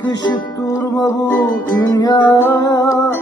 Sıkışıp durma bu dünyaya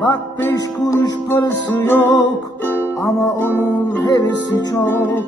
Bak beş kuruş parası yok Ama onun hevesi çok.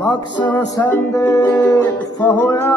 Baksana sen de Faho'ya.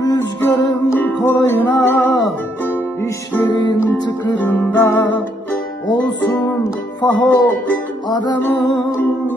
Rüzgarın kolayına işlerin tıkırında Olsun Faho adamım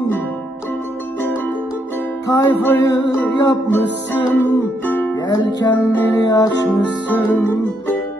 Tayfayı yapmışsın Yelkenleri açmışsın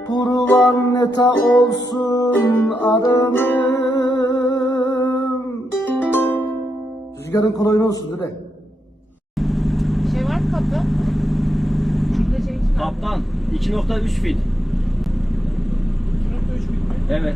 Purvan neta olsun adamım Rüzgarın kolayına olsun dede Şey var mı kapta? Şurada şey çıkar. Kaptan 2.3 fit. 2.3 bin. Evet.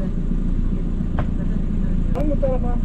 Hangi tarafa?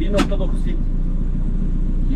1.9 fit.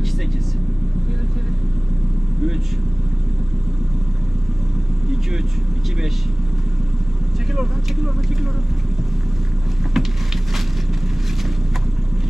2.8. Çevir çevir. 3 2 3 2 5 Çekil oradan, çekil oradan, çekil oradan.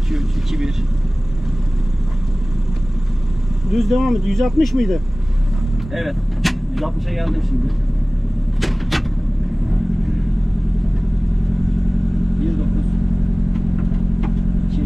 2 3 2 1 Düz devam et. 160 mıydı? Evet. 160'a geldim şimdi. 1 9 2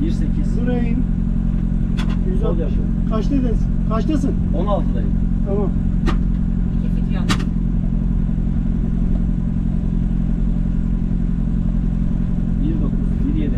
3 1 8 Buraya in. Sol 160. yapıyorum. Kaçtaydın? Kaçtasın? 16'dayım. Tamam. İki fit yandı. 1 9 1 7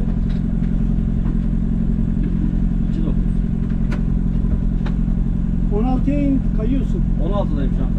2 9 16'ya in. Kayıyorsun. 16'dayım şu an.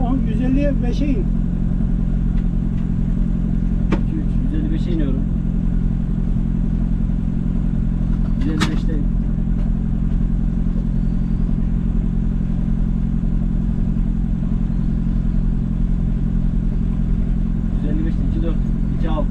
O on- 150'ye 5'e in. 2 3 155'e iniyorum. 155'teyim. ...155'te 2 4 2 6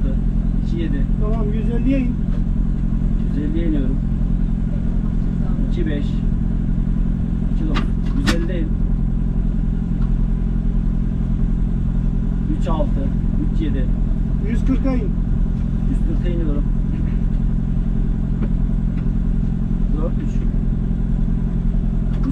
2 7 Tamam 150'ye in. 150'ye iniyorum. 2 5 2 9 150'deyim. 3 6 3 7 140'a in. 140'a iniyorum. 4 3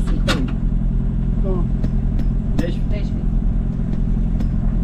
140'dayım. Tamam. 5 Beş fit.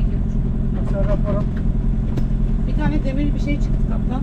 İki buçuk. Sen rapora. Bir tane demir bir şey çıktı kaptan.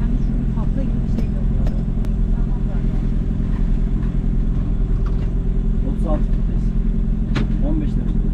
Yani şunun tahta gibi bir şey görüyorum. Tamam zaten. 36 fitteyiz. 15 derece.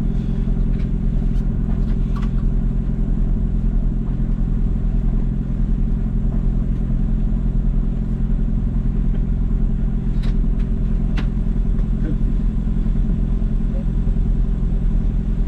Kırk.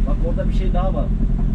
Bak orada bir şey daha var.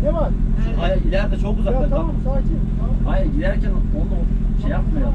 Ne var? Şu- Hayır ileride çok uzakta. Ya tamam sakin. Tamam. Hayır giderken onu şey yapmayalım.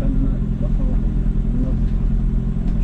Ben buna bakalım. Bunlar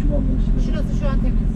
şu balon işte. Şurası şu an temiz.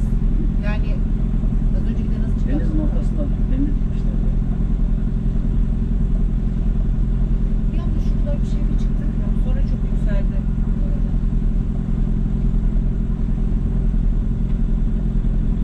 Yani az önceki de nasıl çıktı? Denizin ortasında demir dikmişler. Bir anda şurada bir şey bir çıktı. Sonra çok yükseldi.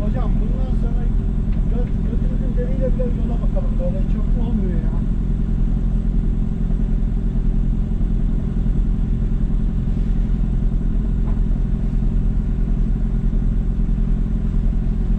Hocam bundan sonra gö götümüzün deriyle bile yola bakalım. Böyle çok olmuyor ya.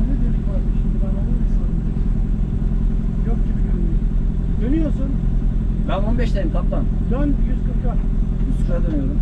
Ne delik vardı şimdi ben onu mu sandım? Yok gibi görünüyor. Dönüyorsun. Ben 15'teyim kaptan. Dön 140'a. Üsküdar'a dönüyorum.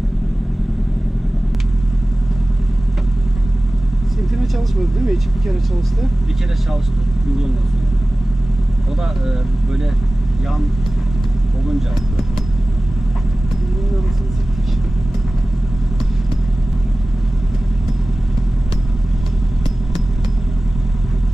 Sintine çalışmadı değil mi? Hiç bir kere çalıştı. Bir kere çalıştı yılından sonra. O da e, böyle yan olunca Bunun anasını siktik.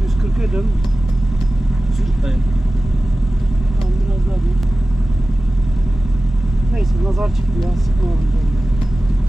Yüz dön. sürttayım. Tamam biraz daha büyük. Neyse nazar çıktı ya sıkma oğlum canım.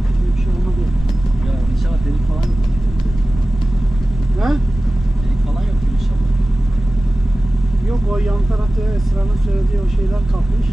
Öyle bir şey olmadı ya. Ya inşallah delik falan yok. Ha? Delik falan yok inşallah. Yok o yan tarafta Esra'nın söylediği o şeyler kalkmış.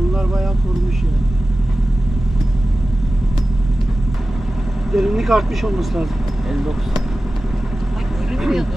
Onlar bayağı korumuş ya. derinlik artmış olması lazım. 59. Bak görünmüyordu.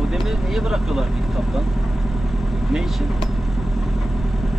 O demiri niye bırakıyorlar ki kaptan? Ne için?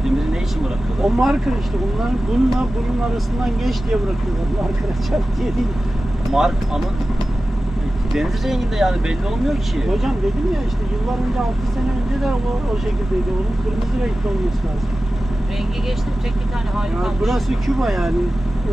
Demiri ne için bırakıyorlar? O marker işte bunlar bununla bunun arasından geç diye bırakıyorlar. Marker'a çarp diye değil. Mark ama deniz renginde yani belli olmuyor ki. Hocam dedim ya işte yıllar önce 6 sene önce de o, o şekildeydi. Onun kırmızı renkli olması lazım. Rengi geçtim tek bir tane hali Ya burası Küba yani.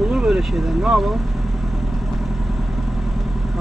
Olur böyle şeyler. Ne yapalım?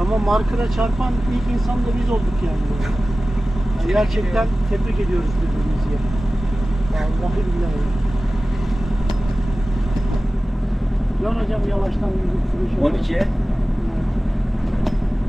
Ama markera çarpan ilk insan da biz olduk yani. Yani Gerçekten tebrik ediyoruz birbirimizi ya. Vallahi billahi. Lan hocam yavaştan gidip 12.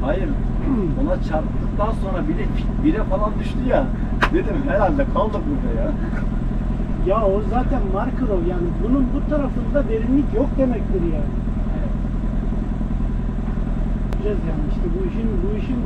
Hayır. Ona çarptıktan sonra bile bire falan düştü ya. Dedim herhalde kaldık burada ya. Ya o zaten marker o yani bunun bu tarafında derinlik yok demektir yani. Göreceğiz yani işte bu işin bu işin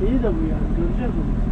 şeyi de bu yani göreceğiz onu.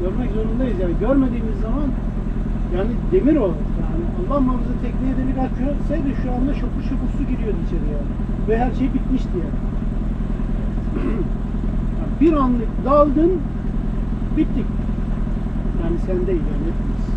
Görmek zorundayız yani görmediğimiz zaman yani demir o yani Allah muhafaza tekneye delik açıyorsaydı şu anda şopur şopur su giriyordu içeri yani. Ve her şey bitmişti yani. Yani bir anlık daldın bittik. Yani sen değil yani hepimiz.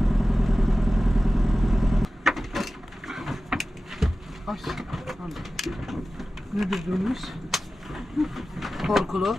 Tamam. Nedir durumumuz? Korkulu.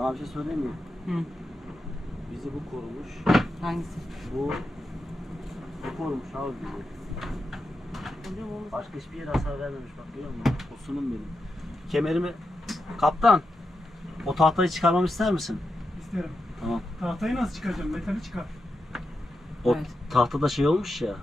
Sana bir şey söyleyeyim mi? Hı. Bizi bu korumuş. Hangisi? Bu bu korumuş abi bizi. Başka hiçbir yere hasar vermemiş bak görüyor musun? O sunum benim. Kemerimi kaptan o tahtayı çıkarmamı ister misin? İsterim. Tamam. Tahtayı nasıl çıkaracağım? Metali çıkar. O Evet. tahtada şey olmuş ya.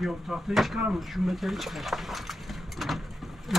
Yok tahtayı çıkaramaz. Şu metali çıkar.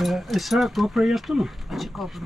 Ee, Esra GoPro yaptı mı? Açık korkulu.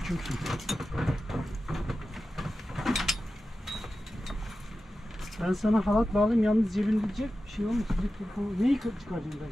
Uçursun. Ben sana halat bağlayayım yalnız cebinde cep bir şey olmasın. Cep telefonu. Neyi çıkaracağım ben?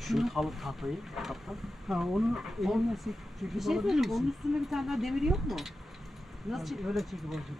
Şu halı tahtayı kaptan. Ha onu elimle çek, çekip Bir şey alabilir söyleyeyim. Onun misin? üstünde bir tane daha demir yok mu? Nasıl çık? Ben öyle çekip alacağım.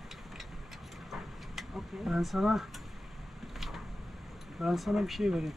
Okey. Ben sana ben sana bir şey vereyim.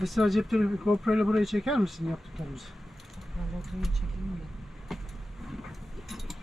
Mesela cep telefonu GoPro ile burayı çeker misin yaptıklarımızı? Ben rotayı çekeyim de.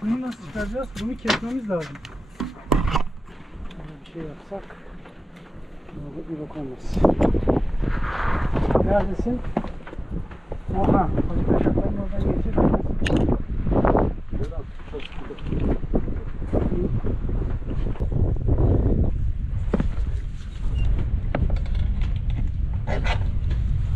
Şunu nasıl çıkaracağız? Bunu kesmemiz lazım. Şey yapsak bir bok olmaz. Neredesin? Oha, Hacı Taşaklar'ın oradan geçir. Eso,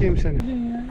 Çekeyim seni.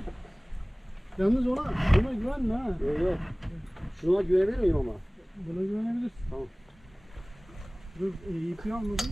Yalnız ona, buna güvenme ha. Yok yok. Şuna güvenebilir miyim ama? Buna güvenebilirsin. Tamam. Dur, e, ipi almadın.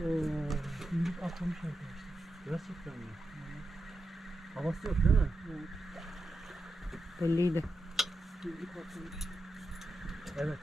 Oo, şimdi atlamış arkadaşlar. Gerçekten mi? Havası yok değil mi? Belliydi. Evet.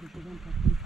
Köşeden patlamış.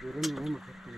Göremiyorum ama kaptanı.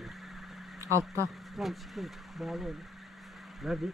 Altta. Tamam, siktir. Bağlı öyle. Nerede?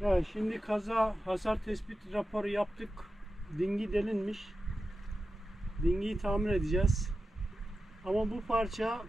Ya şimdi kaza hasar tespit raporu yaptık. Dingi delinmiş. Dingiyi tamir edeceğiz. Ama bu parça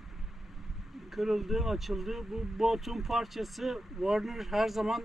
kırıldı, açıldı. Bu botun parçası Warner her zaman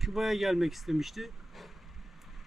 Küba'ya gelmek istemişti.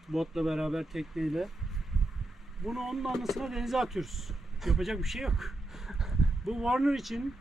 Botla beraber tekneyle. Bunu onun anısına denize atıyoruz. Yapacak bir şey yok. Bu Warner için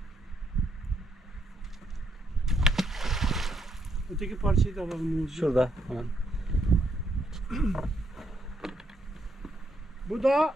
Öteki parçayı da alalım Uğurcuğum. Şurada. Hemen. Bu da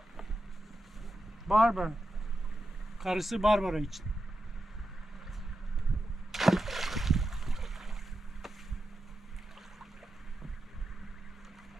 Barbara. Karısı Barbara için.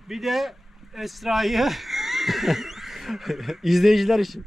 Bir de Esra'yı İzleyiciler için.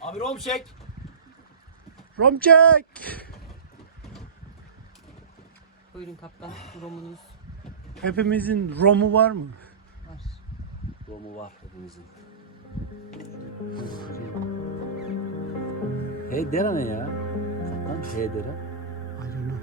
Abi rom çek. Romçek. Buyurun kaptan. Romunuz Hepimizin Rom'u var mı? var. Romu var hepimizin. Hey dere ne ya? Kaptan hey dere. I don't know.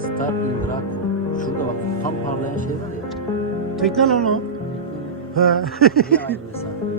Star in Draco. Şurada bak tam parlayan şey var ya. Tekne lan o. He. Niye aynı mesafe?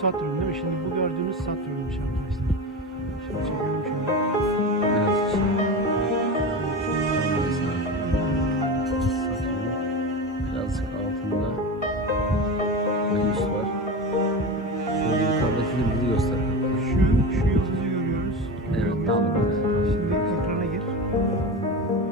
Satürn değil mi? Şimdi bu gördüğünüz Satürn'müş arkadaşlar. Şimdi çekelim şunu. Evet. Birazcık altında Venüs var. Şöyle yukarıdaki yıldızı göster. Şu, şu yıldızı görüyoruz. Evet tam böyle. Şimdi ekrana gir.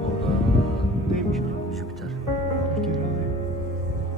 Orada Neymiş o? Jüpiter.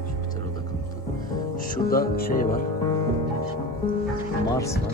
Jüpiter o da komutan. Şurada şey var. Mars var.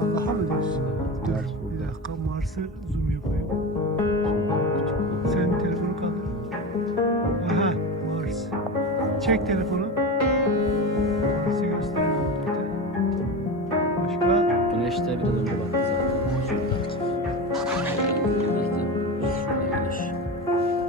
Allah'a mı diyorsun? Dur bir dakika Mars'ı zoom yapayım. Sen telefonu kaldır. Aha Mars. Çek telefonu. Mars'ı gösterelim. Başka? Güneş de biraz önce baktı zaten. Güneş.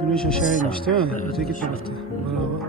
Güneş aşağı inmiş değil mi? Evet, Öteki tarafta. Bravo.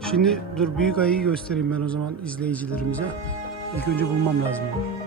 Şimdi dur büyük ayıyı göstereyim ben o zaman izleyicilerimize. İlk önce bulmam lazım onu.